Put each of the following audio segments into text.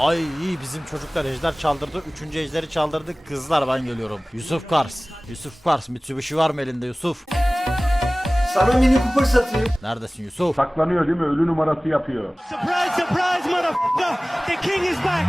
Ay iyi bizim çocuklar ejder çaldırdı. Üçüncü ejderi çaldırdık. Kızlar ben geliyorum. Yusuf Kars. Yusuf Kars. Mitsubishi var mı elinde Yusuf? Sana mini Cooper satayım. Neredesin Yusuf? Saklanıyor değil mi? Ölü numarası yapıyor. Surprise, surprise, motherfucker! The king is back!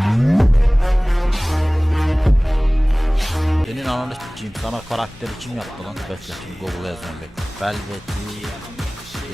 Senin ananı s**eyim. Sana karakteri kim yaptı lan? Bekle şimdi Google'a yazıyorum bekle. Velvet'i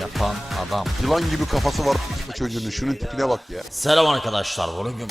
yapan adam. Yılan gibi kafası var bu çocuğun. Şunun tipine bak ya. Selam arkadaşlar. Bugün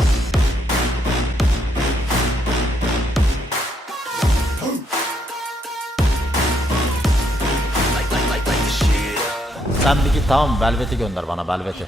Sen bir git tamam? Velvet'i gönder bana Velvet'i.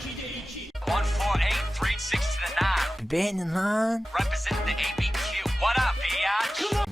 148, 360 to the 9. Beğenin lan.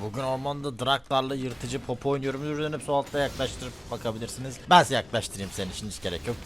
Bugün ormanda Draktar'la yırtıcı popo oynuyorum. Ürünü sol altta yaklaştırıp bakabilirsiniz. Ben size yaklaştırayım senin için hiç gerek yok.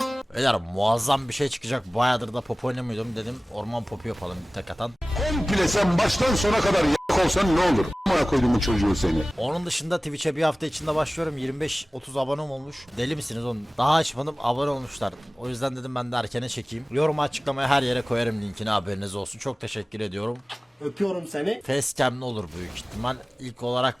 Beyler muazzam bir şey çıkacak. Bayağıdır da popo oynamıyordum dedim. Orman popu yapalım bir tek atan. Komple sen baştan sona kadar yak olsan ne olur? Amına koyduğumun çocuğu seni. Onun dışında Twitch'e bir hafta içinde başlıyorum. 25-30 abonem olmuş. Deli misiniz oğlum? Daha açmadım abone olmuşlar. O yüzden dedim ben de erkene çekeyim. Yorum açıklamaya her yere koyarım linkini haberiniz olsun. Çok teşekkür ediyorum. Öpüyorum seni. Facecam'li olur büyük ihtimal. İlk olarak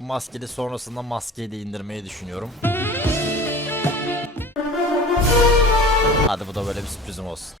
maskeli sonrasında maskeyi de indirmeyi düşünüyorum. Hadi bu da böyle bir sürprizim olsun.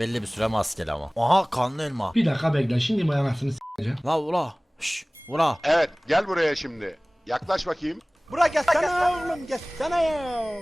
Belli bir süre maskeli ama. Aha kanlı elma. Bir dakika bekle şimdi bu anasını s**eceğim. La ula. Şş. Ula. Evet gel buraya şimdi. Yaklaş bakayım. Burak gelsene oğlum gelsene ya.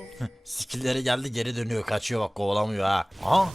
Skillleri geldi geri dönüyor kaçıyor bak kovalamıyor ha. Aha.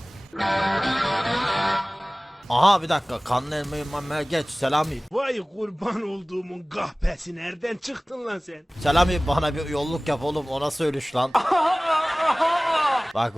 Aha bir dakika kanlı elmayı mamaya geç Selami. Vay kurban olduğumun kahpesi nereden çıktın lan sen? Selami bana bir yolluk yap oğlum o nasıl ölüş lan? bak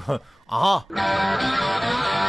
aha.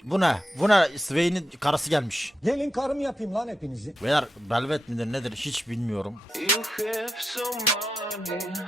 Bu ne? Bu ne? Sway'nin karısı gelmiş. Gelin karım yapayım lan hepinizi. Beyler Velvet midir nedir hiç bilmiyorum.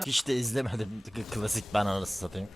Hiç de izlemedim. Klasik ben anasını satayım.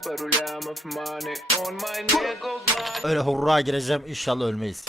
Öyle hurra gireceğim inşallah ölmeyiz.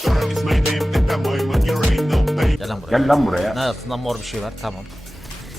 Gel lan buraya. Gel lan buraya. Ne altından mor bir şey var tamam.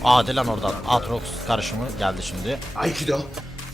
Hadi lan oradan. Atrox karışımı geldi şimdi. Aikido.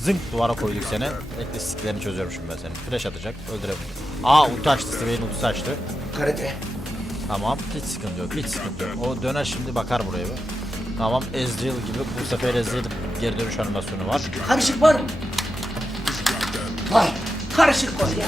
Zınk duvara koyduk seni. Bekle siklerini çözüyorum şimdi ben seni. Flash atacak. Öldürelim. Aa ulti açtı. Swain ulti açtı. Karate. Tamam. Hiç sıkıntı yok. Hiç sıkıntı yok. O döner şimdi bakar buraya bir. Tamam. Ezreal gibi. Bu sefer Ezreal geri dönüş animasyonu var. Karışık var mı? Var. Karışık var ya.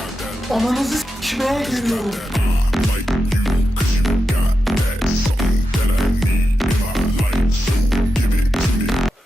Ananızı s**meye geliyorum.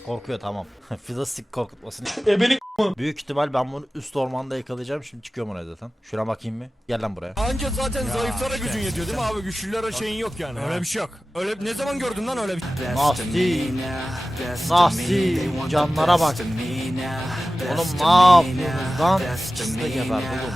Korkuyor tamam. Fiddlestick korkutmasını. Ebelik Büyük ihtimal ben bunu üst ormanda yakalayacağım. Şimdi çıkıyorum oraya zaten. Şuna bakayım mı? Gel lan buraya. Anca zaten zayıflara gücün yetiyor değil mi abi? Güçlülere şeyin yok yani. Öyle bir şey yok. Öyle ne zaman gördün lan öyle bir Nasty. Nasty. Canlara bak. Oğlum ne yapıyorsunuz lan? İkisi de geber oğlum.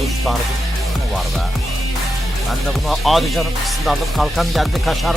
Duruş tarzı mı var be? Ben de bunu hadi canım ikisini aldım. Kalkan geldi kaşar.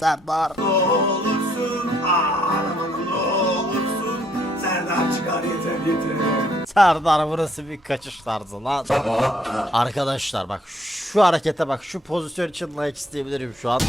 Serdar. Serdar çıkar yeter yeter. Serdar burası bir kaçış tarzı lan. Arkadaşlar bak şu harekete bak şu pozisyon için like isteyebilirim şu an.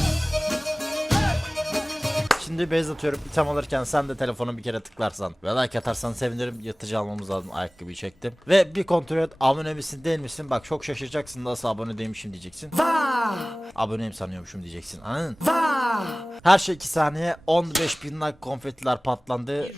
Şimdi base atıyorum item alırken sen de telefonu bir kere tıklarsan ve like atarsan sevinirim yatıcı almamız lazım ayakkabıyı çektim ve bir kontrol et abone misin değil misin bak çok şaşıracaksın nasıl abone değilmişim diyeceksin aboneyim sanıyormuşum diyeceksin anladın her şey 2 saniye 15 bin like konfetiler patlandı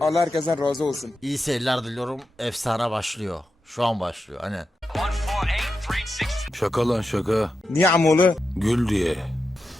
Allah herkesten razı olsun. İyi seyirler diliyorum. Efsane başlıyor. Şu an başlıyor. Hani 148, 360 Şaka lan şaka. Niye amolu? Gül diye.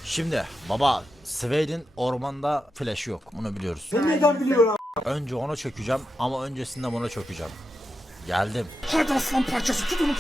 Şimdi baba Sveyd'in ormanda flash yok. Bunu biliyoruz. Sen neden biliyor abi? Önce ona çökeceğim ama öncesinde buna çökeceğim. Geldim. Hadi aslan parçası. Tutun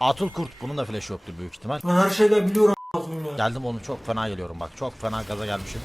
Atıl kurt bunun da flash yoktur büyük ihtimal. Ben her şeyden biliyorum ya. Geldim oğlum çok fena geliyorum bak. Çok fena gaza gelmişim.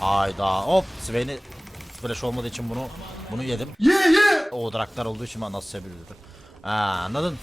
Ayda hop Sveyn'i flash olmadığı için bunu bunu yedim. Ye ye. O draklar olduğu için ben nasıl sebebi dedim. Ha, anladın?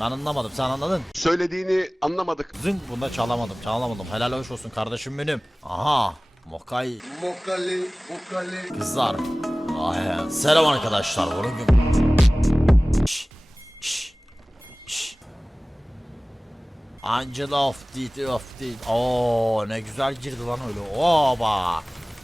Ben anlamadım. Sen anladın? Söylediğini anlamadık. Zınk bunda çalamadım çalamadım. Helal hoş olsun kardeşim benim. Aha. Mokay. Mokali, mokali. Kızlar. Ay, selam arkadaşlar. Bugün. Şş, şş, şş. Angela of Death of Death. Oo ne güzel girdi lan öyle. Oba.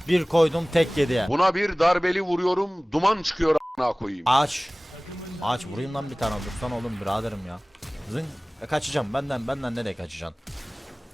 Bir koydum tek yediye. Buna bir darbeli vuruyorum duman çıkıyor a**ına koyayım. Aç. Aç vurayım lan bir tane dursana oğlum biraderim ya. Zın. E, kaçacağım benden benden nereye kaçacaksın?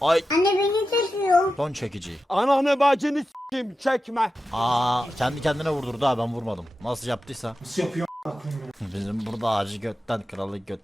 Ay. Anne beni çekiyor. Son çekici. Ananı bacını s**kim çekme. Aa kendi kendine vurdurdu ha ben vurmadım. Nasıl yaptıysa. Nasıl yapıyor? Bizim burada acı götten kralı göt.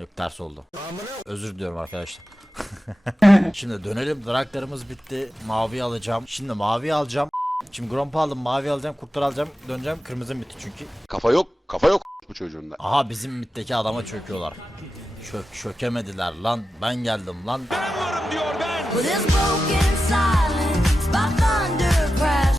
Yok ters oldu. Özür diliyorum arkadaşlar. Şimdi dönelim. Draklarımız bitti. Mavi alacağım. Şimdi mavi alacağım. Şimdi Grompa aldım. Mavi alacağım. Kurtlar alacağım. Döneceğim. Kırmızı bitti çünkü. Kafa yok kafa yok bu çocuğunda. Aha bizim mitteki adama çöküyorlar. Çök çökemediler lan. Ben geldim lan.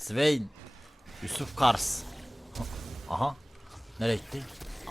Swain. Yusuf Kars. Aha. Nereye gitti?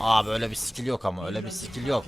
Aa böyle bir skill yok ama öyle bir skill yok.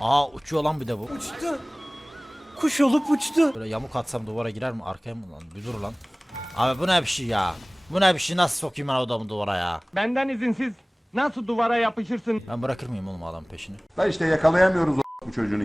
Aa uçuyor lan bir de bu. Uçtu. Kuş olup uçtu. Böyle yamuk atsam duvara girer mi? Arkaya mı lan? Bir dur lan. Abi bu ne bir şey ya? Bu ne bir şey? Nasıl sokayım ben adamı duvara ya? Benden izinsiz nasıl duvara yapışırsın? Ben bırakır mıyım oğlum adam peşini? Da işte yakalayamıyoruz o çocuğunu.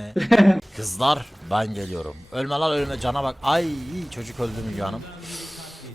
Kızlar ben geliyorum. Ölme lan ölme cana bak. Ay çocuk öldü Müge Hanım.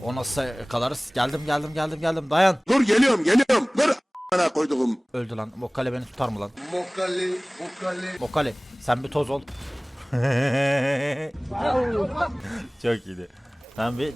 O nasıl yakalarız? Geldim geldim geldim geldim dayan. Dur geliyorum geliyorum dur a**ına koyduğum. Öldü lan. Mokale beni tutar mı lan? Mokale, Mokale. Mokale sen bir toz ol. çok iyiydi. Ben bir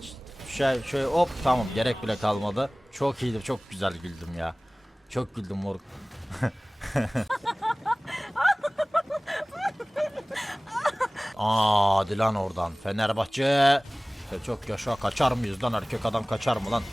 şey şöyle hop tamam gerek bile kalmadı. Çok iyiydi çok güzel güldüm ya. Çok güldüm moruk. Aa hadi lan oradan Fenerbahçe. Ya Çok yaşa kaçar mıyız lan erkek adam kaçar mı lan?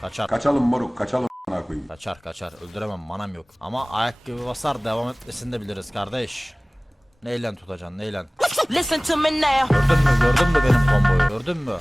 Kaçar. Kaçalım moruk kaçalım koyayım. Kaçar kaçar öldüremem manam yok. Ama ayakkabı basar devam etmesini de biliriz kardeş. Neyle tutacaksın neyle? Listen to me now. Gördün mü gördün mü benim komboyu gördün mü?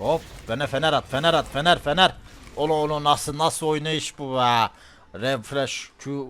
Hop bana fener at fener at fener fener. Olu olu nasıl nasıl oynayış bu be? Refresh Q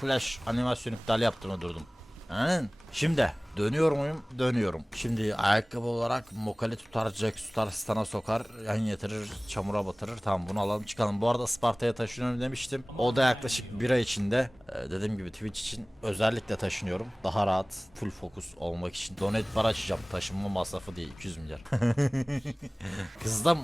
flash animasyon iptal yaptığını durdum. Anladın? Şimdi dönüyor muyum? Dönüyorum. Şimdi ayakkabı olarak mokali tutar, jack tutar, stana sokar, yan yatırır, çamura batırır. Tamam bunu alalım çıkalım. Bu arada Sparta'ya taşınıyorum demiştim. O da yaklaşık bir ay içinde. Ee, dediğim gibi Twitch için özellikle taşınıyorum. Daha rahat, full fokus olmak için. Donate para açacağım. Taşınma masrafı diye 200 milyar. Kızdım.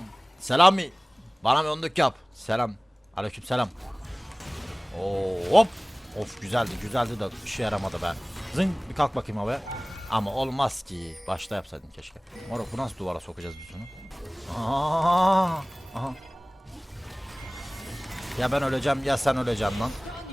Selami. Bana bir onluk yap. Selam. Aleyküm selam. Oo, hop. Of güzeldi güzeldi de işe yaramadı be. Zın bir kalk bakayım abi. Ama olmaz ki. Başta yapsaydın keşke. Moruk bu nasıl duvara sokacağız biz? Aa, aha. Ya ben öleceğim ya sen öleceksin lan.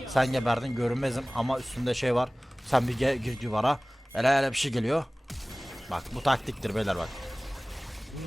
Sen geberdin görünmezim ama üstünde şey var. Sen bir ge- gir duvara. Hele hele bir şey geliyor. Bak bu taktiktir beyler bak.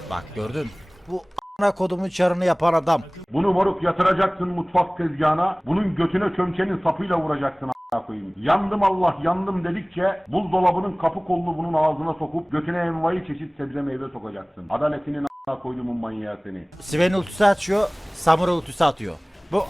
Bak gördün. Bu a**ına kodumun çarını yapan adam. Bunu moruk yatıracaksın mutfak tezgahına. Bunun götüne çömçenin sapıyla vuracaksın koyayım. Yandım Allah yandım dedikçe buzdolabının kapı kolunu bunun ağzına sokup götüne envai çeşit sebze meyve sokacaksın. Adaletinin a**ına koyduğumun manyağı seni. Sven ultisi açıyor, Samurai ultisi atıyor. Bu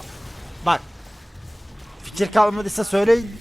bak fikir kalmadıysa söyleyin.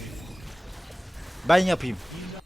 Ben yapayım.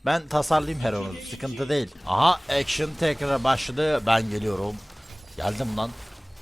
Ben tasarlayayım her onu. Sıkıntı değil. Aha action tekrar başladı. Ben geliyorum. Geldim lan.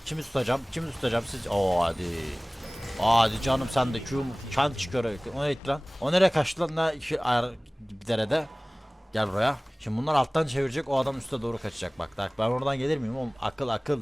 Kimi tutacağım? Kimi tutacağım siz? Oo hadi. Hadi canım sen de Q kan çıkıyor. O ne lan? O nereye kaçtı lan? Ne iki ayar derede. Gel buraya. Şimdi bunlar alttan çevirecek. O adam üste doğru kaçacak. Bak bak ben oradan gelir miyim oğlum? Akıl akıl.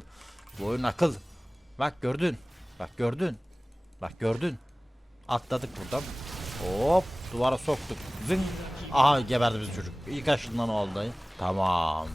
Bu oyun akıl. Bak gördün. Bak gördün. Bak gördün. Atladık buradan. Hop duvara soktuk. Zın. Aha geberdi bizim çocuk. İyi kaçtın lan o aldayı. Tamam.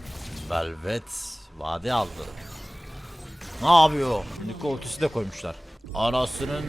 Velvet vade aldı. Ne yapıyor? Niko ultisi de koymuşlar. Anasının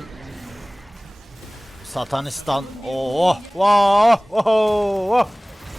Satanistan. Oh, vah, oh, oh.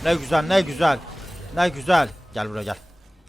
Ne güzel, ne güzel. Ne güzel. Gel buraya gel.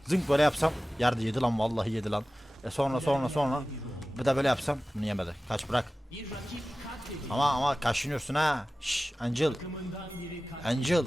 Zınk böyle yapsam yerde yedi lan vallahi yedi lan. E sonra sonra sonra bir de böyle yapsam bunu yemedi. Kaç bırak. Ama ama kaşınıyorsun ha. Şş, Angel. Angel.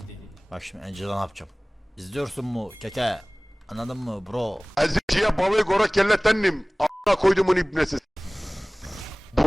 Bak şimdi Angel'a ne yapacağım? İzliyorsun mu keke? Anladın mı bro? Eziciye balığı gora kellettendim. A**ına koyduğumun ibnesi.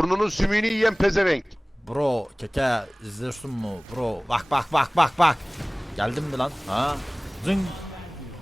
Burnunun sümüğünü yiyen pezevenk. Bro keke izliyorsun mu bro? Bak bak bak bak bak. Geldim mi lan? Ha? Zing.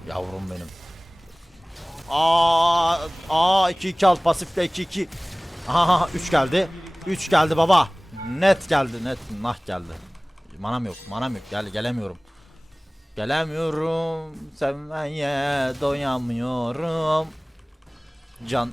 Yavrum benim. Aa, aa 2 2 al pasifle 2 2. Aha 3 geldi. 3 geldi baba. Net geldi net nah geldi. Manam yok manam yok gel gelemiyorum. Gelemiyorum sevmeye doyamıyorum. Can.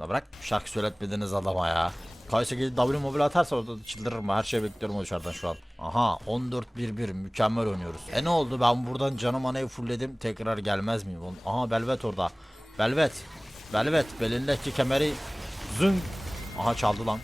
Bırak şarkı söyletmediniz adama ya. Kaysa gelip W mobil atarsa orada çıldırırım. Her şey bekliyorum o dışarıdan şu an. Aha 14-1-1 mükemmel oynuyoruz. E ne oldu ben buradan canım anayı fullledim tekrar gelmez miyim? Aha Belvet orada. Belvet. Belvet belindeki kemeri zın. Aha çaldı lan.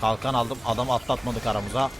Kalkan aldım adamı atlatmadık aramıza.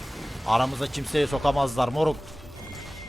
Aramıza kimseyi sokamazlar moruk.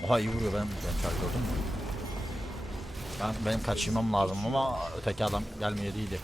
Oha iyi vuruyor benim. Ben çarpı mü? Ben, benim kaçırmam lazım ama öteki adam gelmiyor değildi.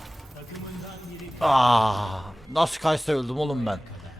Aa, nasıl kaysa öldüm oğlum ben.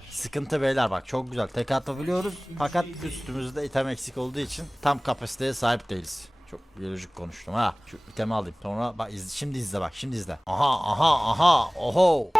Sıkıntı beyler bak çok güzel tek atabiliyoruz fakat üstümüzde item eksik olduğu için tam kapasiteye sahip değiliz. Çok biyolojik konuştum ha. Şu itemi alayım. Sonra bak izle, şimdi izle bak şimdi izle. Aha aha aha oho.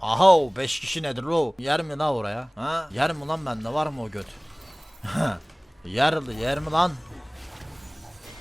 Aha 5 kişi nedir o? Yer mi la oraya? Ha? Yer mi lan bende var mı o göt? yer, yer mi lan?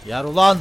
Yer ulan.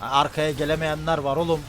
Arkaya gelemeyenler var oğlum.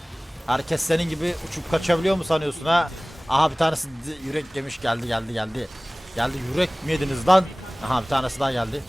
Herkes senin gibi uçup kaçabiliyor mu sanıyorsun ha? Aha bir tanesi yürek yemiş geldi geldi geldi. Geldi yürek mi yediniz lan? Aha bir tanesi daha geldi.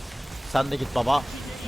Sen de git baba.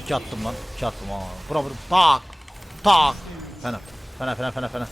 İki attım lan. iki attım ha. Bura bura. Tak. Tak. Fener. Fener fener fener fener.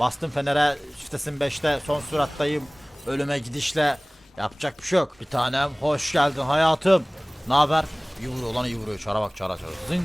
Bastım fenere. Çiftesin 5'te. Son sürattayım. Ölüme gidişle. Yapacak bir şey yok. Bir tanem. Hoş geldin hayatım. Ne haber? İyi vuruyor lan iyi. Çara bak çara çara. Zing.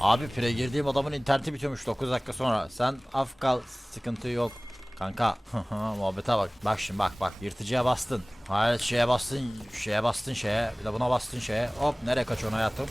Abi pire girdiğim adamın interneti bitiyormuş 9 dakika sonra. Sen af kal sıkıntı yok. Kanka muhabbete bak. Bak şimdi bak bak yırtıcıya bastın. Hayır şeye bastın şeye bastın şeye. Bir de buna bastın şeye. Hop nereye kaçıyorsun hayatım?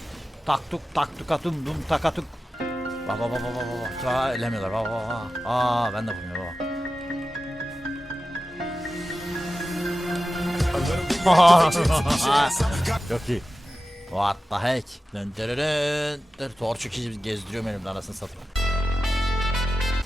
Tak tuk tak tuk atum dum takatuk. Bak bak bak bak bak bak. Aa elemiyorlar bak bak bak. Aa ben de yapamıyorum baba. Çok iyi. What the heck? Dın dırırın. Dır torçu kişi gezdiriyor benim anasını satayım.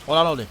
Ulan olayım.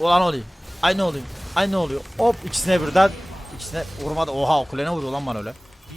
Ulan olayım. Ay ne oluyor? Ay ne oluyor? Hop ikisine birden. İkisine vurmadı. Oha kule ne vuruyor lan bana öyle.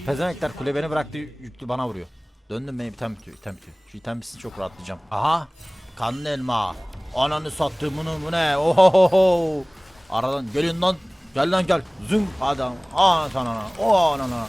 Pezemekler kule beni bıraktı yüklü bana vuruyor. Döndüm benim item bitiyor item bitiyor. Şu item bitsin çok rahatlayacağım. Aha. Kanlı elma. Ananı sattım bunu bu ne? Ohohoho. Aradan gelin lan. Gel lan gel. Zın adam. Aa sana. O anana.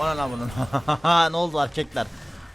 Ona lan bunun. ne oldu erkekler?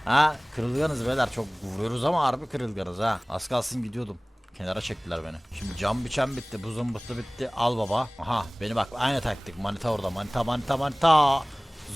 Ha kırılganız beyler çok vuruyoruz ama harbi kırılganız ha. Az kalsın gidiyordum. Kenara çektiler beni. Şimdi cam biçen bitti, buzun bıttı bitti. Al baba. Aha beni bak aynı taktik. Manita orada. Manita manita manita.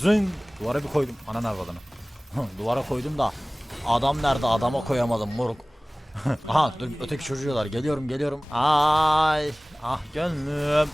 Zın. Duvara bir koydum. Ana nervadını. Duvara koydum da. Adam nerede? Adama koyamadım moruk. Aha dur öteki çocuğular. Geliyorum geliyorum. Ay. Ah gönlüm.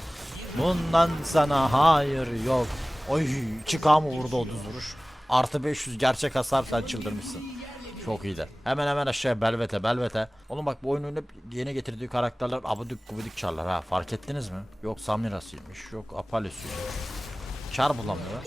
Bundan sana hayır yok. Oy 2K mı vurdu o düz vuruş? Artı 500 gerçek hasar sen çıldırmışsın. Çok iyiydi. Hemen hemen aşağıya belvete belvete. Oğlum bak bu oyunun hep yeni getirdiği karakterler abudik gubidik çarlar ha. Fark ettiniz mi? Yok Samira'sıymış. Yok Apales'iymiş. Çar bulamıyor.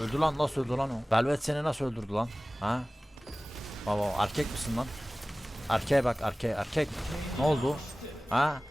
Öldü lan nasıl öldü lan o? Belvet seni nasıl öldürdü lan? Ha? Baba erkek misin lan? Erkeğe bak erkeğe erkek. Ne oldu? Ha?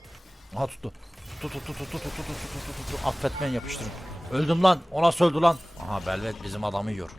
Aha tuttu. Tut tut tut tut tut tut tut tut tut tut tut affetmeyin yapıştırın. Öldüm lan. O nasıl lan? Aha Belvet bizim adamı yiyor.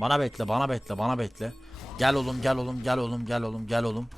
Bana bekle, bana bekle, bana bekle. Gel oğlum, gel oğlum, gel oğlum, gel oğlum, gel oğlum.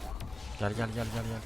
Gel gel gel gel gel.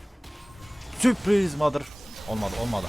Sürpriz mother. Olmadı, olmadı.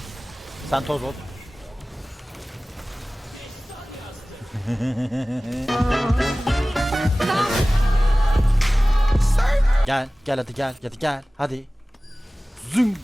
Sen toz ol. gel, gel hadi gel, hadi gel, hadi. Zing.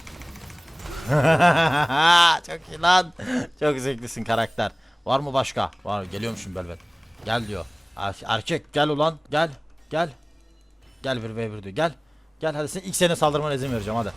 Çok iyi lan. Çok zevklisin karakter. Var mı başka? Var. Geliyormuşum Belvet. Gel diyor. Er- erkek gel ulan. Gel. Gel. Gel bir v bir diyor. Gel. Gel hadi sen ilk sene saldırmana izin vereceğim hadi.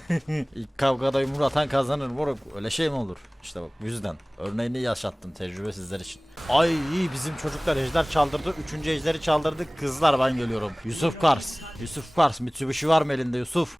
İlk kavgada yumruğu atan kazanır moruk. Öyle şey mi olur? İşte bak bu yüzden. Örneğini yaşattım tecrübe sizler için. Ay iyi bizim çocuklar ejder çaldırdı. Üçüncü ejderi çaldırdık. Kızlar ben geliyorum. Yusuf Kars. Yusuf Kars. Mitsubishi var mı elinde Yusuf?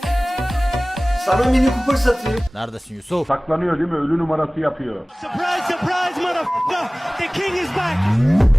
Sana mini kupır satayım. Neredesin Yusuf? Saklanıyor değil mi? Ölü numarası yapıyor. Surprise, surprise, motherfucker! The king is back!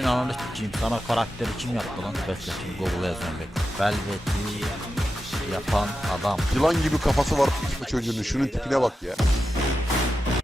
Senin ananı s**eyim. Sana karakteri kim yaptı lan? Bekle şimdi Google'a yazıyorum bekle. Velvet'i yapan adam. Yılan gibi kafası var bu çocuğun. Şunun tipine bak ya.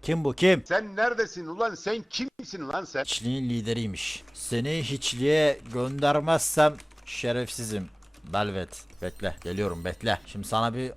Kim bu kim? Sen neredesin ulan? Sen kimsin ulan sen? Hiçliğin lideriymiş. Seni hiçliğe göndermezsem şerefsizim. Belvet. Bekle. Geliyorum bekle. Şimdi sana bir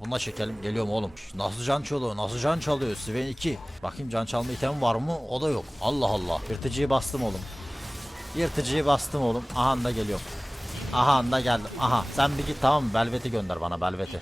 Bununla çekelim. Geliyorum oğlum. Nasıl can çalıyor? Nasıl can çalıyor? Sven 2. Bakayım can çalma itemi var mı? O da yok. Allah Allah. Yırtıcıyı bastım oğlum. Yırtıcıyı bastım oğlum. Aha da geliyor. Aha da geldim. Aha sen bir git tamam mı? Belvet'i gönder bana Belvet'i.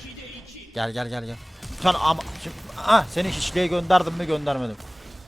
Gel gel gel gel. Lütfen ama şimdi ah seni hiçliğe gönderdim mi göndermedim.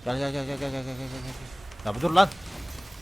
Gel gel gel gel gel gel gel gel. Ya bu dur lan.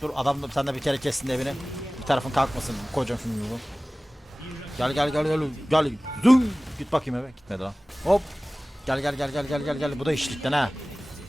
Dur adam sen de bir kere kessin evini. Bir tarafın kalkmasın. Koyacağım şimdi bunu. Gel gel gel gel gel. Züm. Git bakayım eve. Gitmedi lan. Hop. Gel gel gel gel gel gel gel. Bu da işlikten ha.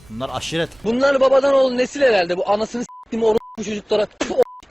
Bunlar aşiret. Bunlar babadan oğul nesil herhalde. Bu anasını s**tim oruç bu çocuklara.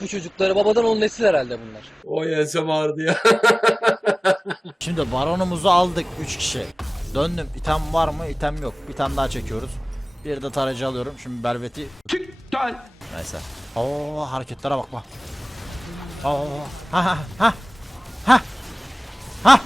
Bu çocukları babadan oğul nesil herhalde bunlar. O yensem ağrıdı ya. Şimdi baronumuzu aldık 3 kişi. Döndüm. İtem var mı? İtem yok. Bir tane daha çekiyoruz. Bir de tarayıcı alıyorum. Şimdi Belvet'i Neyse. Oo hareketlere bak bak. Oo ha ha ha. Ha. Ha.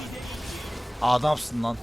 Adamsın lan.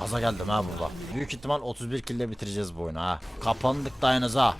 Gaza geldim ha burada. Büyük ihtimal 31 kill ile bitireceğiz bu oyunu ha. Kapandık dayanız ha.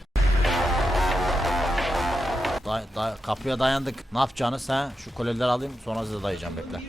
Day, day, kapıya dayandık. Ne yapacağınız ha? Şu koleleri alayım sonra size dayayacağım bekle.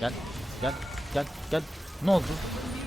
Gel. Gel. Gel. Gel. Ne oldu?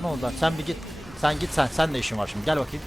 Ne oldu? Sen bir git. Sen git sen. Sen de işin var şimdi. Gel bakayım.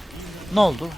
Ne oldu?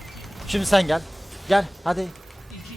Şimdi sen gel. Gel hadi.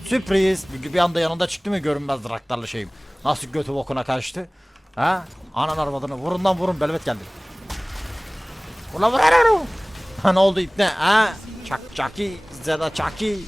Sürpriz. Bir, bir anda yanında çıktı mı görünmez raktarlı şeyim. Nasıl götü bokuna kaçtı? Ha? Anan arvadını vurun lan vurun belvet geldi. Ulan vur vur, vur. Ha ne oldu ipne? Ha? Çak çaki zeda çaki.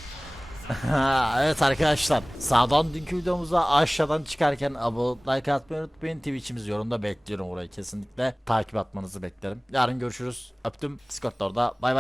Evet arkadaşlar. Sağdan dünkü videomuza aşağıdan çıkarken abone like atmayı unutmayın. Twitch'imiz yorumda bekliyorum orayı kesinlikle. Takip atmanızı beklerim. Yarın görüşürüz. Öptüm. Discord'da. Orada bay bay